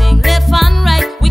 left and right.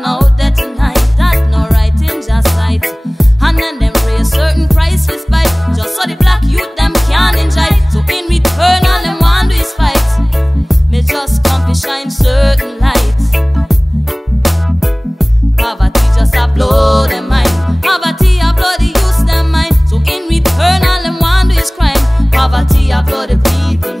applaud the people.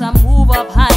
A move up high.